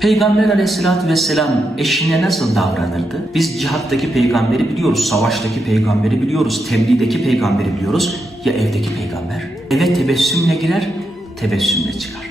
Peygamber aleyhissalatü vesselam eşine nasıl davranırdı? Biz cihattaki peygamberi biliyoruz, savaştaki peygamberi biliyoruz, tebliğdeki peygamberi biliyoruz. Ya evdeki peygamber? Eve tebessümle girer, tebessümle çıkar.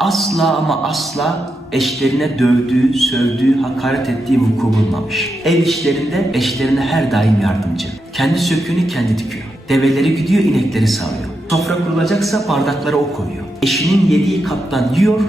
Asla ama asla eşlerine dövdüğü, sövdüğü, hakaret ettiği vuku bulmamış. Ev işlerinde eşlerine her daim yardımcı. Kendi söküğünü kendi dikiyor. Develeri gidiyor, inekleri sağıyor. Sofra kurulacaksa bardaklara o koyuyor. Eşinin yediği kaptan yiyor,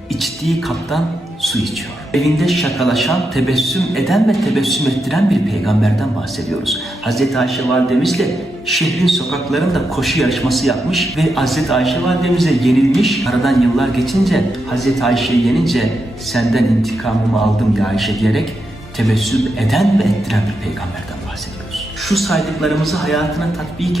içtiği kaptan su içiyor. Evinde şakalaşan, tebessüm eden ve tebessüm ettiren bir peygamberden bahsediyoruz. Hz. Ayşe validemizle şehrin sokaklarında koşu yarışması yapmış ve Hz. Ayşe validemize yenilmiş. Aradan yıllar geçince Hz. Ayşe'yi yenince senden intikamımı aldım ya Ayşe diyerek tebessüm eden ve ettiren bir peygamberden bahsediyoruz. Şu saydıklarımızı hayatına tatbik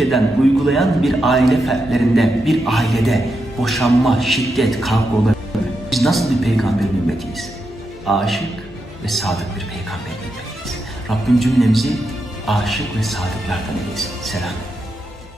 eden, uygulayan bir aile fertlerinde, bir ailede boşanma, şiddet, kavga olabilir. Biz nasıl bir peygamberin ümmetiyiz? Aşık ve sadık bir peygamberin ümmetiyiz. Rabbim cümlemizi aşık ve sadıklardan eylesin. Selam.